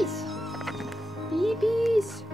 Babys. Babys.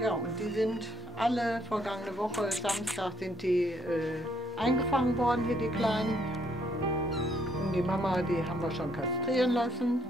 Ja, und die sind alle vergangene Woche, Samstag, sind die äh, eingefangen worden, hier die Kleinen. Und die Mama, die haben wir schon kastrieren lassen.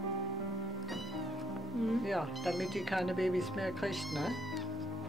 Mhm. Ja, damit die keine Babys mehr kriegt, ne?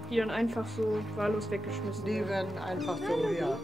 Die dann einfach so wahllos weggeschmissen Die werden. einfach so, ja.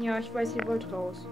Ja, ich weiß, ihr wollt raus.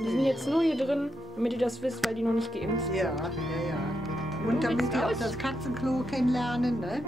Die sind jetzt nur hier drin, damit ihr das wisst, weil die noch nicht geimpft sind. Ja, ja, ja. Und Du damit die auch das Katzenklo kennenlernen, ne?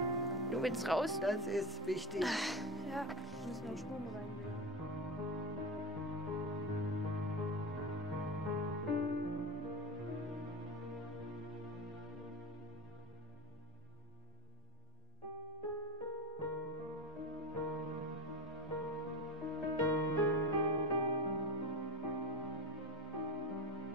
Du willst raus? Das ist wichtig. Ja. Wir müssen einen Strom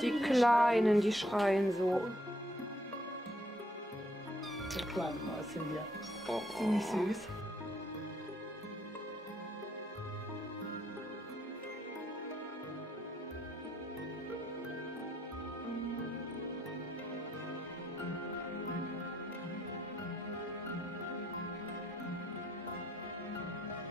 Die Kleinen, die schreien so. claro mas aslında. Oh, oh. Sinir